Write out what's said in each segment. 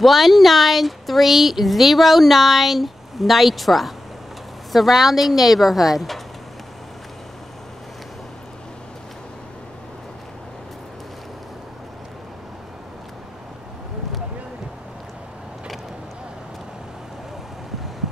19309 Nitra, surrounding neighborhood.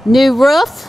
New roof.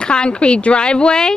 Concrete driveway.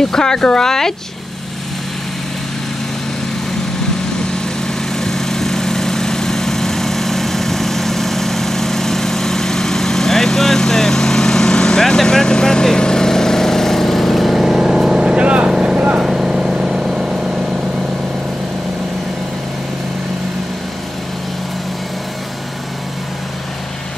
Two car garage. Esto este. Espérate, espérate, espérate. Échala, échala.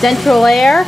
Central air.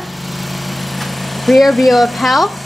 Rear view of house.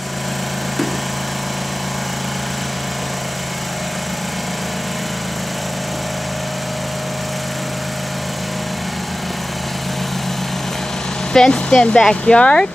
Fenced in backyard.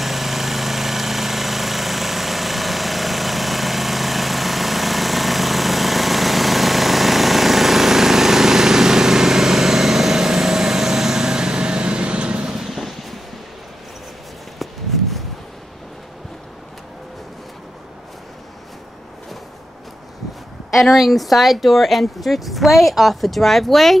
Entering side door entranceway off a driveway.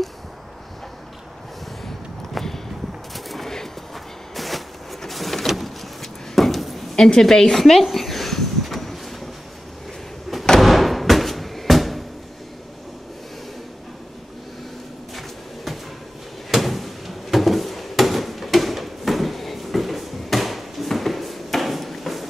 Into basement.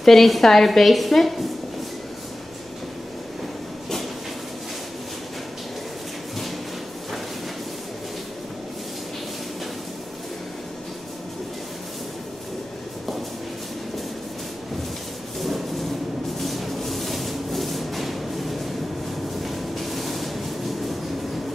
Finished side of basement.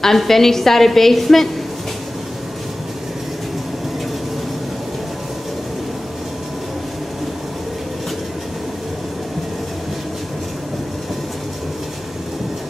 Unfinished side of basement.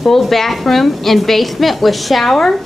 Full bathroom and basement with shower.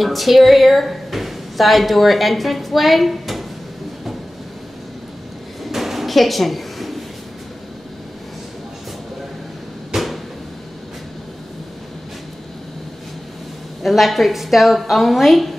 Interior side door entranceway. Kitchen. Electric stove only.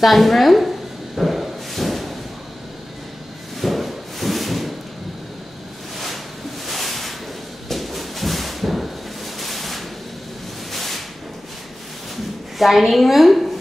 Sunroom, dining room,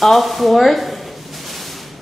all floors,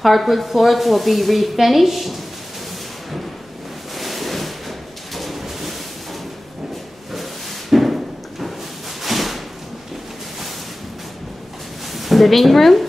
hardwood floors will be refinished. Living room.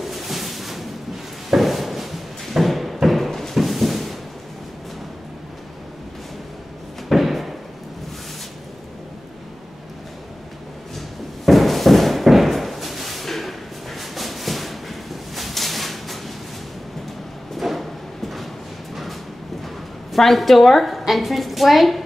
Front door, entranceway.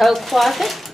Coat closet.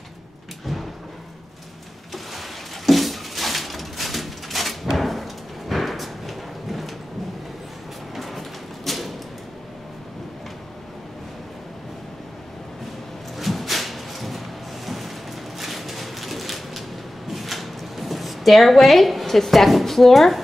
Stairway to second floor.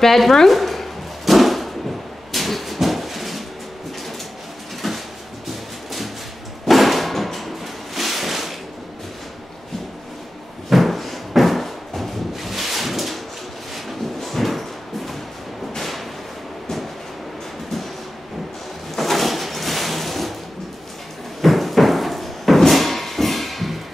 Bedroom.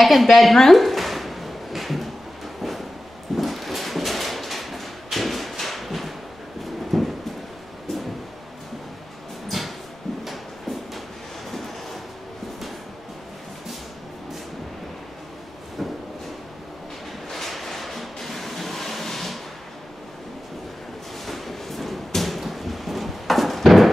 Second bedroom.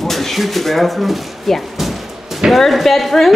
Want to shoot the bathroom? Yeah. Third bedroom.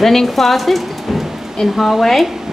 Linen closet in hallway.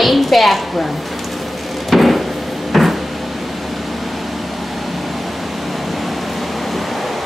Main bathroom.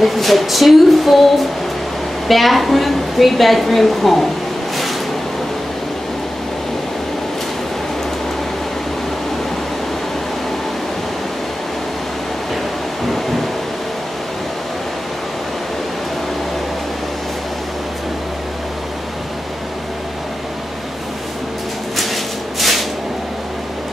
This is a two full bathroom, three bedroom home.